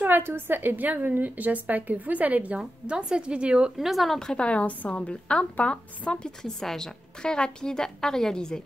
Bonjour à tous et bienvenue, j'espère que vous allez bien. Dans cette vidéo, nous allons préparer ensemble un pain sans pétrissage, très rapide à réaliser.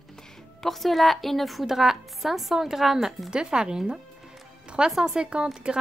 Pour cela, il nous faudra 500 g de farine, 350 g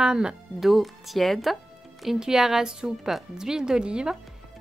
d'eau tiède, une cuillère à soupe d'huile d'olive,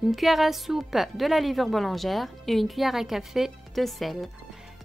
une cuillère à soupe de la levure boulangère et une cuillère à café de sel.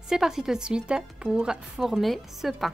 C'est parti tout de suite pour former ce pain.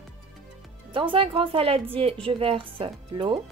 Dans un grand saladier, je verse l'eau,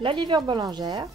la levure boulangère,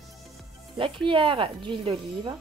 la cuillère d'huile d'olive.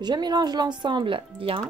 Je mélange l'ensemble bien.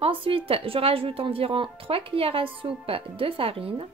Ensuite, je rajoute environ 3 cuillères à soupe de farine.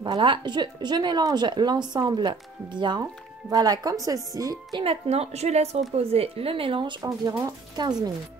Voilà, je, je mélange l'ensemble bien. Voilà, comme ceci. Et maintenant, je laisse reposer le mélange environ 15 minutes.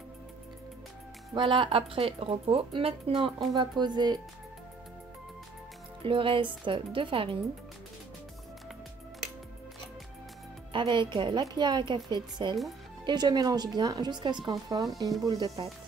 Voilà, après repos. Maintenant, on va poser le reste de farine avec la cuillère à café de sel et je mélange bien jusqu'à ce qu'on forme une boule de pâte.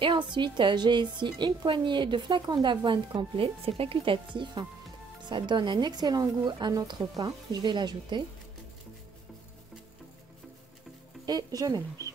Et ensuite, j'ai ici une poignée de flacons d'avoine complet. C'est facultatif. Ça donne un excellent goût à notre pain. Je vais l'ajouter. Et je mélange.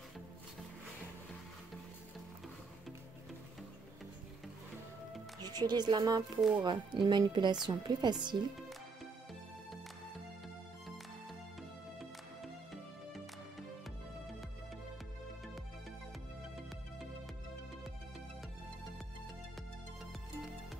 J'utilise la main pour une manipulation plus facile.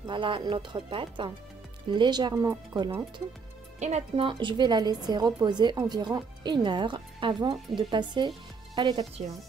Voilà notre pâte légèrement collante. Et maintenant, je vais la laisser reposer environ une heure avant de passer à l'étape suivante.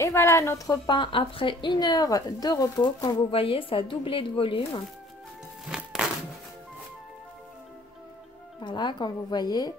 Et voilà notre pain après une heure de repos. Comme vous voyez, ça a doublé de volume. Voilà, comme vous voyez,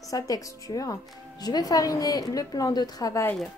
sa texture. Je vais fariner le plan de travail.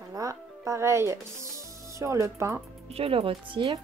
Voilà, pareil sur le pain, je le retire.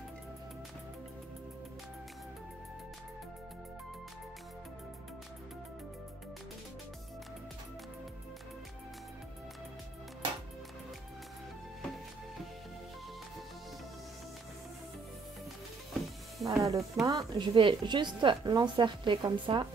Voilà le pain. Je vais juste l'encercler comme ça.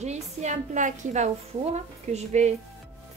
J'ai ici un plat qui va au four que je vais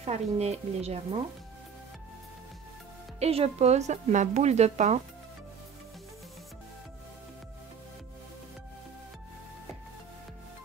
fariner légèrement. Et je pose ma boule de pain.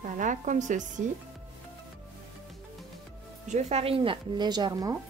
Voilà, comme ceci. Je farine légèrement.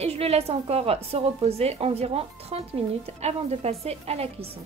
Et je le laisse encore se reposer environ 30 minutes avant de passer à la cuisson.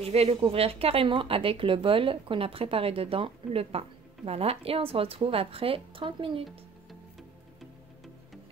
Je vais le couvrir carrément avec le bol qu'on a préparé dedans, le pain. Voilà, et on se retrouve après 30 minutes.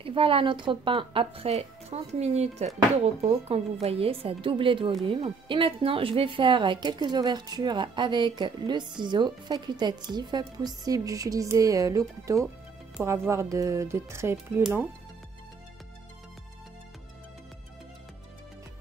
Voilà notre pain après 30 minutes de repos. Comme vous voyez, ça a doublé de volume. Et maintenant, je vais faire quelques ouvertures avec le ciseau facultatif. Possible d'utiliser euh, le couteau pour avoir de, de traits plus lents.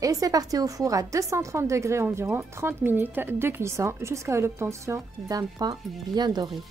Et c'est parti au four à 230 degrés environ 30 minutes de cuisson jusqu'à l'obtention d'un pain bien doré.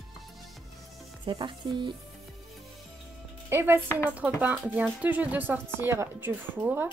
C'est parti et voici notre pain vient tout juste de sortir du four.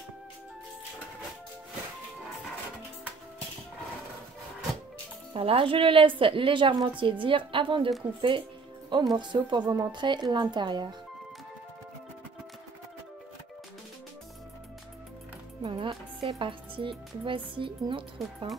Voilà, je le laisse légèrement tiédir avant de couper au morceau pour vous montrer l'intérieur. Voilà, c'est parti. Voici notre pain.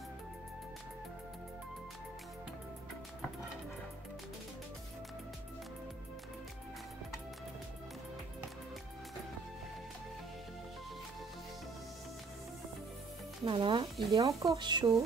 Voilà, il est encore chaud.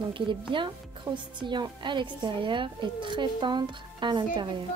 Donc il est bien croustillant à l'extérieur et très tendre à l'intérieur.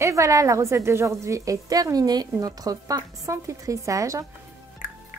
Et voilà, la recette d'aujourd'hui est terminée. Notre pain sans pétrissage,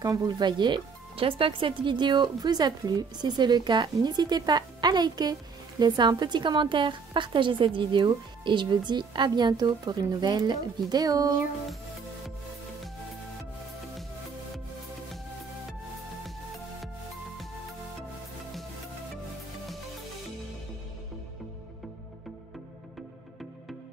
comme vous le voyez, J'espère que cette vidéo vous a plu. Si c'est le cas, n'hésitez pas à liker, laisser un petit commentaire, partager cette vidéo et je vous dis à bientôt pour une nouvelle vidéo.